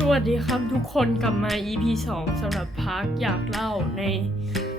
สวัสดีครับทุกคนกลับมา EP 2สำหรับพาร์คอยากเล่าใน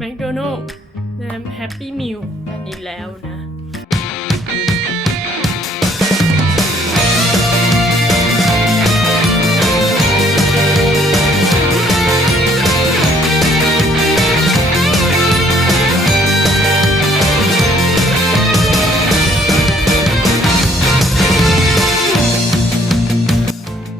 McDonald's นะ Happy Meal กันอีกแล้วนะ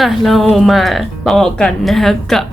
อะเรามาต่อกันนะครับกับ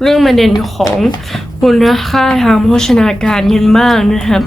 เรื่องประเด็นของคุณค่าทางโภชนาการกันบ้างนะครับ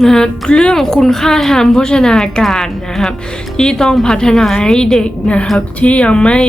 นะครับเรื่องคุณค่าทางโภชนาการนะครับ ที่ต้องพัฒนาให้เด็กนะครับ ที่ยังไม่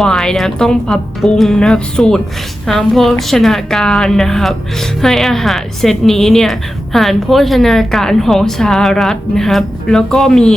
วายนะครับต้องปรับปรุงนะครับสูตรทางโภชนาการนะครับ ให้อาหารเซตนี้เนี่ยผ่านโภชนาการของสหรัฐนะครับ แล้วก็มี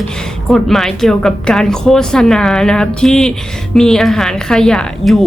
กฎหมายเกี่ยวกับการโฆษณานะครับที่มีอาหารขยะอยู่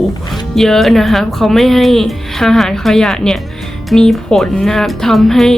เยอะนะครับ เขาไม่ให้อาหารขยะเนี่ยมีผลนะครับทำให้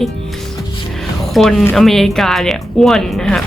คนอเมริกาเนี่ยอ้วนนะครับ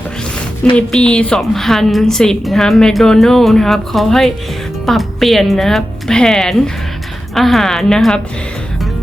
ในปี 2010 นะครับแมคโดนัลล์นะครับเขาให้ปรับเปลี่ยนนะครับแผนอาหารนะครับ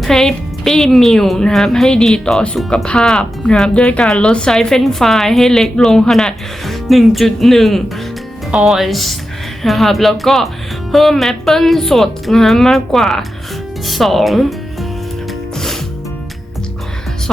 ให้ปี้มิลนะครับให้ดีต่อสุขภาพนะครับด้วยการลดไซส์เฟนฟรายให้เล็กลงขนาด 1.1 ออนซ์นะครับแล้วก็เพิ่มแอปเปิลสดนะครับมากกว่า 2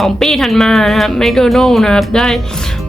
2 ปีถัดมานะครับแมคโดนัลล์นะครับได้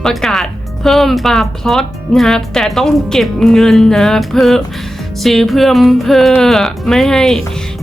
ประกาศเพิ่มปลาพลอตนะครับ แต่ต้องเก็บเงินนะครับเพื่อซื้อเพิ่มเพื่อไม่ให้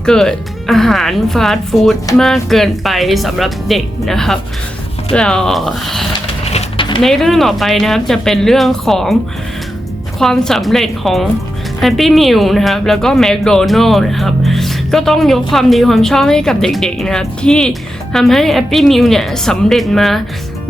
เกิดอาหารฟาสต์ฟู้ดมากเกินไปสำหรับเด็กนะครับแล้วในเรื่องต่อไปนะครับจะเป็นเรื่องของความสำเร็จของ Happy Meal นะครับ แล้วก็ McDonald's นะครับ ก็ต้องยกความดีความชอบให้กับเด็กๆนะครับ ที่ทำให้ Happy Meal เนี่ยสำเร็จมา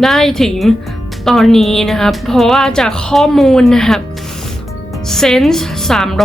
ได้ถึงตอนนี้นะครับ เพราะว่าจากข้อมูลนะครับเซนส์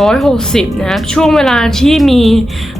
360 นะครับ ช่วงเวลาที่มี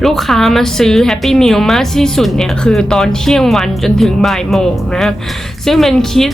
ลูกค้ามาซื้อ Happy Meal มากที่สุดเนี่ย คือตอนเที่ยงวันจนถึงบ่ายโมงนะครับ ซึ่งเป็นคิด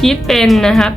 คิดเป็นนะครับ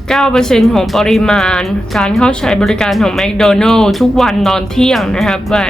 9.9%ของปริมาณการเข้าใช้บริการของ McDonald's ทุกวันตอนเที่ยงนะครับว่า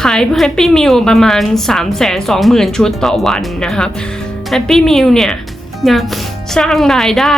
ขาย Happy Meal ประมาณ 320,000 ชุดต่อวันนะครับ Happy Meal เนี่ยนะสร้างรายได้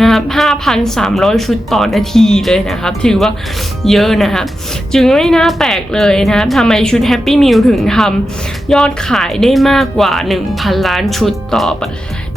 นะครับ 5,300 ชุดต่อนาทีเลยนะครับ ถือว่าเยอะนะครับ จึงไม่น่าแปลกเลยนะครับทำไมชุด Happy Meal ถึงทำยอดขายได้มากกว่า 1,000 ล้านชุดต่อ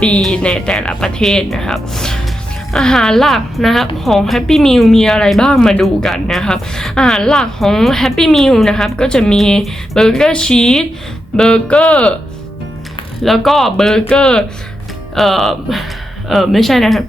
ปีในแต่ละประเทศนะครับ อาหารหลักนะครับของ Happy Meal มีอะไรบ้างมาดูกันนะครับ อาหารหลักของ Happy Meal นะครับก็จะมีเบอร์เกอร์ชีสเบอร์เกอร์แล้วก็เบอร์เกอร์เอ่อเออไม่ใช่นะครับ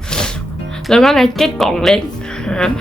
แล้วก็นักเก็ตกล่องเล็กนะครับ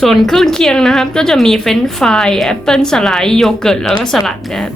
ส่วนเครื่องเคียงนะครับก็จะมีเฟรนช์ฟรายแอปเปิลสไลด์โยเกิร์ตแล้วก็สลัดนะครับ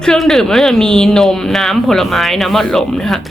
เครื่องดื่มก็จะมีนมน้ำผลไม้น้ำอัดลมนะครับ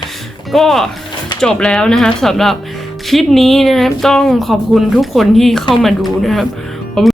ก็จบแล้วนะครับสำหรับคลิปนี้นะครับ ต้องขอบคุณทุกคนที่เข้ามาดูนะครับ